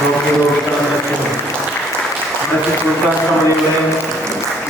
രോഗികളും നിലയ്ക്കുന്നു ഇന്നത്തെ സുൽത്താൻ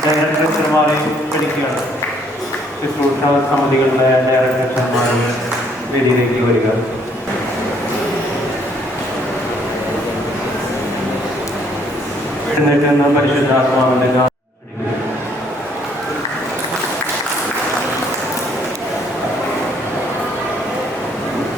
ഡയറക്ടർമാരെ ക്ഷണിക്കുകയാണ് സുൽത്താൻ സമിതികളുടെ ഡയറക്ടർമാരെ വേദിയിലേക്ക് വരിക. എഴുന്നേറ്റുന്ന പരിശുദ്ധാത്മാവിന്റെ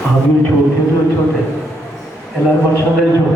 ആദ്യം ചോദ്യം ചോദിച്ചോട്ടെ? എല്ലാവരും ഭക്ഷണം കഴിച്ചോ?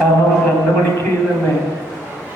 കാരണം രണ്ട് മണിക്ക് തന്നെ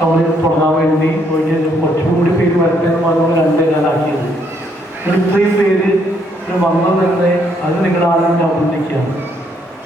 അവർ തുടങ്ങാൻ വേണ്ടി ഒരു കുറച്ചും കൂടി പേര് വരട്ടെന്ന് പറഞ്ഞുകൊണ്ട് രണ്ട് കാലാക്കിയത് ഇത്രയും പേര് വന്നു തന്നെ അത് നിങ്ങളുടെ ആരും അഭിനന്ദിക്കുകയാണ്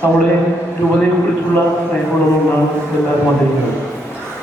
നമ്മുടെ രൂപതയെ കുറിച്ചുള്ള സ്നേഹമുള്ളതുകൊണ്ടാണ് എല്ലാവരും വന്നിരിക്കുന്നത്.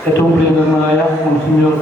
ഏറ്റവും പ്രിയങ്കരനായ മുൻസിഞ്ഞർ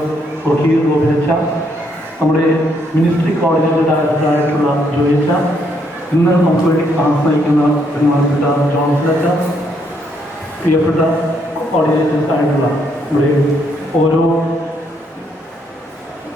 റൊഹീർ ഗോപിനച്ച നമ്മുടെ മിനിസ്ട്രി കോളേജിന്റെ ഡയറക്ടറായിട്ടുള്ള ജോയിച്ച ഇന്ന് നമുക്ക് വേണ്ടി നയിക്കുന്ന ബഹുമാനപ്പെട്ട ജോൺസലച്ച പ്രിയപ്പെട്ട ഓഡിയൻസായിട്ടുള്ള ആയിട്ടുള്ള ഇവിടെ ഓരോ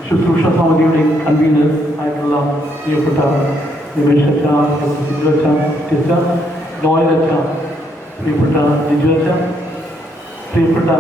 ശുശ്രൂഷ സമിതിയുടെ കൺവീനർ ആയിട്ടുള്ള പ്രിയപ്പെട്ട നിമേഷ് അച്ഛ സിജു അച്ഛ നോയൽ അച്ഛ പ്രിയപ്പെട്ട ജിജു അച്ഛ പ്രിയപ്പെട്ട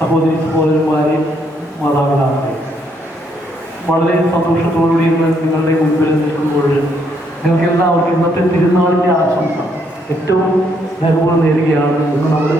സഹോദരി സഹോദരന്മാരെ മാതാപിതാക്കളെ. വളരെ സന്തോഷത്തോടുകൂടി നിങ്ങളുടെ മുൻപിൽ നിൽക്കുമ്പോൾ നിങ്ങൾക്ക് എല്ലാവർക്കും ഇന്നത്തെ തിരുനാളിന്റെ ആശംസ. ഏറ്റവും സ്നേഹപൂർവം നേടുകയാണ് ഇന്ന് നമ്മൾ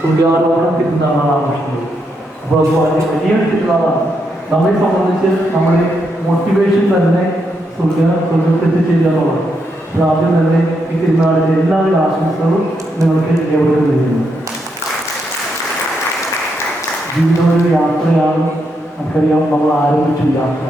സൂര്യാരോപണം തിരുനാളാണ് ആഘോഷിക്കുന്നത് അപ്പോൾ അത് വളരെ വലിയൊരു തിരുനാളാണ് നമ്മെ സംബന്ധിച്ച് നമ്മുടെ മോട്ടിവേഷൻ തന്നെ സൂര്യ സ്വർഗത്തെത്തി ചെയ്യുക എന്നുള്ളത് അപ്പോൾ ആദ്യം തന്നെ ഈ തിരുനാളിന്റെ എല്ലാ ആശംസകളും നിങ്ങൾക്ക് എവിടെയും നേരുന്നു. ജീവിതം ഒരു യാത്രയാണ്. നമുക്കറിയാം നമ്മൾ ആരംഭിച്ചു യാത്ര.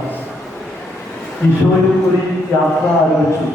ഈശോയിൽ ഒരു യാത്ര ആരംഭിച്ചു.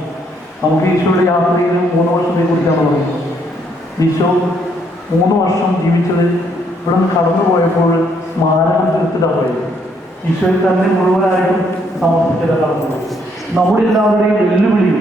നമുക്ക് ഈശോയുടെ യാത്രയിൽ മൂന്ന് വർഷത്തെ കുറിച്ചാണ് പറയുന്നത് ഈശോ മൂന്ന് വർഷം ജീവിച്ചത് ഇവിടെ നിന്ന് കടന്നു പോയപ്പോൾ സ്മാരകം തീർത്തിട്ടാണ് പോയത് ഈശോയിൽ തന്നെ മുഴുവനായിട്ടും സമർപ്പിച്ചിട്ട് കടന്നു നമ്മുടെ എല്ലാവരുടെയും വെല്ലുവിളിയും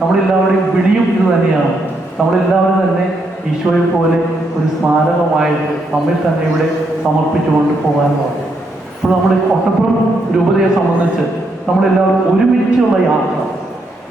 നമ്മുടെ എല്ലാവരുടെയും വിളിയും ഇത് തന്നെയാണ്. നമ്മളെല്ലാവരും തന്നെ ഈശോയെ പോലെ ഒരു സ്മാരകമായി നമ്മിൽ തന്നെ ഇവിടെ സമർപ്പിച്ചുകൊണ്ട് പോകാൻ പറഞ്ഞു. അപ്പോൾ നമ്മുടെ ഒട്ടപ്പുറം രൂപതയെ സംബന്ധിച്ച് നമ്മളെല്ലാവരും ഒരുമിച്ചുള്ള യാത്ര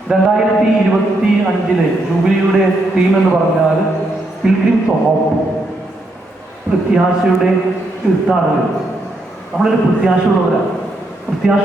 രണ്ടായിരത്തി ഇരുപത്തി അഞ്ചിലെ ജൂബിലിയുടെ തീം എന്ന് പറഞ്ഞാൽ പിൽഗ്രിംസ് ഓഫ് പ്രത്യാശയുടെ തീർത്ഥാടകർ നമ്മളൊരു പ്രത്യാശയുള്ളവരാണ്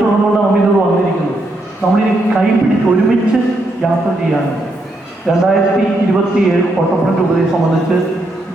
നമ്മൾ ഇത് വന്നിരിക്കുന്നത് നമ്മളിനി കൈപിടിച്ച് ഒരുമിച്ച് യാത്ര ചെയ്യാനുണ്ട് രണ്ടായിരത്തി ഇരുപത്തി ഏഴ് കോട്ടപ്പുറം രൂപതയെ സംബന്ധിച്ച്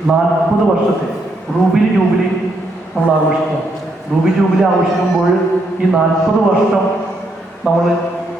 നാൽപ്പത് വർഷത്തെ റൂബിലി ജൂബിലി നമ്മൾ ആഘോഷിക്കാം റൂബി ജൂബിലി ആഘോഷിക്കുമ്പോൾ ഈ നാൽപ്പത് വർഷം നമ്മൾ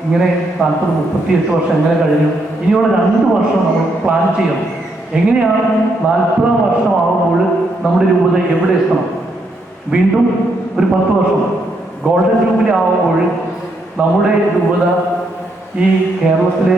ഇങ്ങനെ നാൽപ്പത് മുപ്പത്തിയെട്ട് വർഷം എങ്ങനെ കഴിഞ്ഞു? ഇനിയുള്ള രണ്ട് വർഷം നമ്മൾ പ്ലാൻ ചെയ്യണം. എങ്ങനെയാണ് നാൽപ്പതാം വർഷം ആകുമ്പോൾ നമ്മുടെ രൂപത എവിടെ എത്തണം? വീണ്ടും ഒരു പത്ത് വർഷം. ഗോൾഡൻ ജൂബിലി ആകുമ്പോൾ നമ്മുടെ രൂപത ഈ കേരളത്തിലെ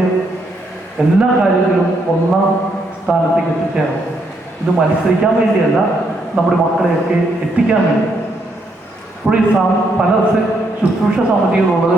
എല്ലാ കാര്യത്തിലും ഒന്നാം സ്ഥാനത്തേക്ക് എത്തിച്ചേരണം. ഇത് മത്സരിക്കാൻ വേണ്ടിയല്ല നമ്മുടെ മക്കളെയൊക്കെ എത്തിക്കാൻ വേണ്ടി. ഇപ്പോൾ ഈ പല ശുശ്രൂഷ സമിതികളുള്ളത്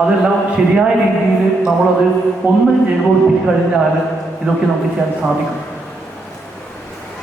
അതെല്ലാം ശരിയായ രീതിയിൽ നമ്മളത് ഒന്ന് ഏകോപിപ്പിച്ച് കഴിഞ്ഞാൽ ഇതൊക്കെ നമുക്ക് ചെയ്യാൻ സാധിക്കും.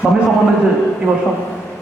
നമ്മെ സംബന്ധിച്ച് ഈ വർഷം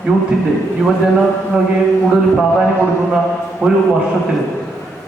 യൂത്തിന്റെ യുവജനങ്ങൾക്ക് കൂടുതൽ പ്രാധാന്യം കൊടുക്കുന്ന ഒരു വർഷത്തിൽ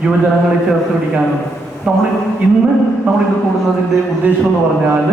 യുവജനങ്ങളെ ചേർത്ത് പിടിക്കാനുണ്ട് നമ്മൾ ഇന്ന് നമ്മളിത് കൂടുന്നതിന്റെ ഉദ്ദേശം എന്ന് പറഞ്ഞാൽ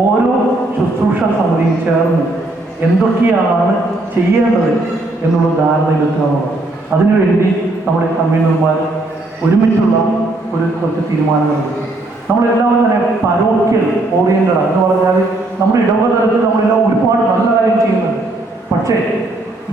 ഓരോ ശുശ്രൂഷ സമിതിയും ചേർന്ന് എന്തൊക്കെയാണ് ചെയ്യേണ്ടത് എന്നുള്ള ധാരണയിലെത്തുക എന്നുള്ളത് അതിനുവേണ്ടി നമ്മുടെ കമ്മീനർമാർ ഒരുമിച്ചുള്ള ഒരു കുറച്ച് തീരുമാനങ്ങളുണ്ട് നമ്മളെല്ലാവരും തന്നെ പരോക്കിൽ ഓറിയന്റഡ്. എന്ന് പറഞ്ഞാൽ നമ്മുടെ ഇടവക തലത്തിൽ നമ്മളെല്ലാം ഒരുപാട് നല്ല കാര്യം ചെയ്യുന്നുണ്ട്. പക്ഷേ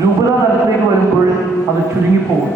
രൂപത തലത്തിലേക്ക് വരുമ്പോൾ അത് ചുരുങ്ങിപ്പോകും.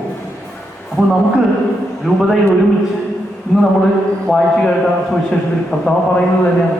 അപ്പോൾ നമുക്ക് രൂപതയിൽ ഒരുമിച്ച് ഇന്ന് നമ്മൾ വായിച്ചു കേട്ട സുവിശേഷത്തിൽ കർത്താവ് പറയുന്നത് തന്നെയാണ്.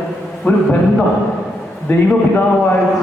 ഒരു ബന്ധം ദൈവപിതാവുമായിട്ടുള്ള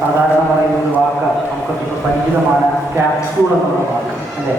സാധാരണ പറയുന്ന ഒരു വാക്ക് നമുക്കൊക്കെ പരിചിതമാണ്. ക്യാപ്സ്യൂൾ എന്നുള്ള വാക്ക്. അല്ലേ?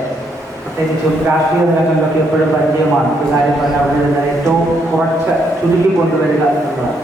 പ്രത്യേകിച്ചും രാഷ്ട്രീയ തലങ്ങളിലൊക്കെ എപ്പോഴും പരിചയമാണ്. ഒരു കാര്യം പറഞ്ഞാൽ അവിടെ നിന്ന് ഏറ്റവും കുറച്ച് ചുരുക്കി കൊണ്ടുവരിക എന്നുള്ളതാണ്.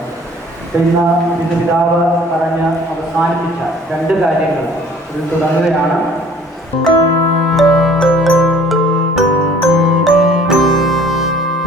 ഇപ്പൊ ഇന്ന് പിതാവ് പറഞ്ഞ് അവസാനിപ്പിച്ച രണ്ട് കാര്യങ്ങൾ ഇതിൽ തുടങ്ങുകയാണ്.